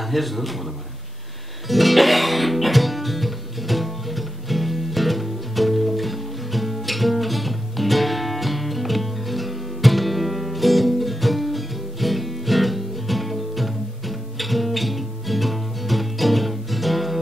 And here's another one of mine.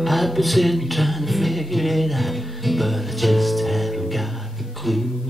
I've been sitting trying to figure it out, but I just haven't got a clue.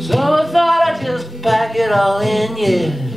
So I thought I'd just pack it all in, yeah,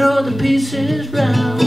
the pieces round,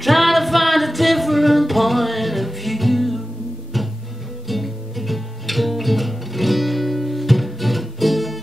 trying to find a different point of view.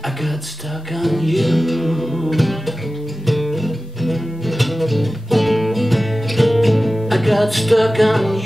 I got stuck on you. I got stuck on you.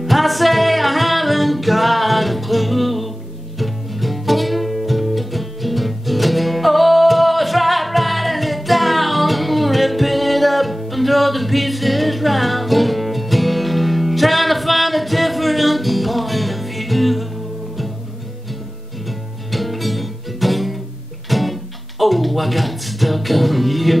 Oh, I got stuck on you.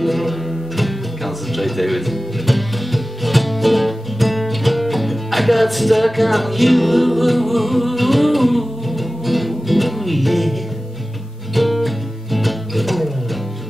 Concentrate, David. I got stuck on you. Yeah.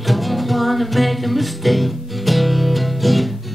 Don't wanna make a mistake.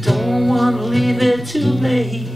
Don't wanna leave it too late.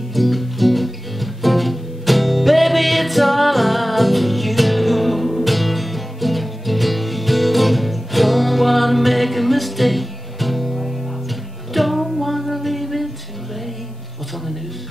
What's on the news?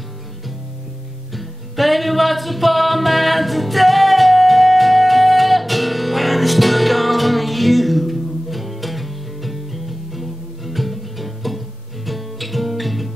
Baby, what's a poor man to do when he's stuck on you?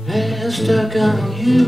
They're stuck on you.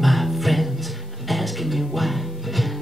My friends are asking me why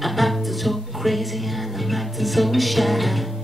I'm acting so crazy and I'm acting so shy.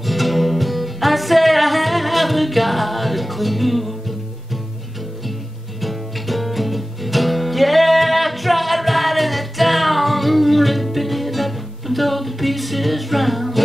Yeah, I tried writing it down, ripping it up throw the pieces round.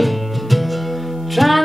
Trying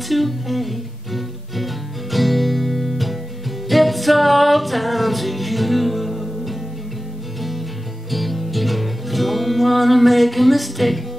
too late. It's all down to you. Don't wanna make a mistake.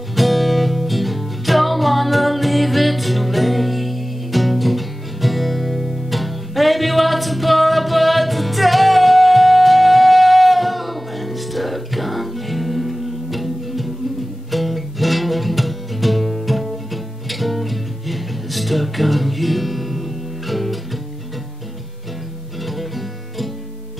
Stuck on you.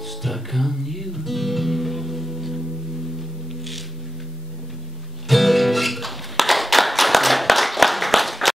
Stuck on you.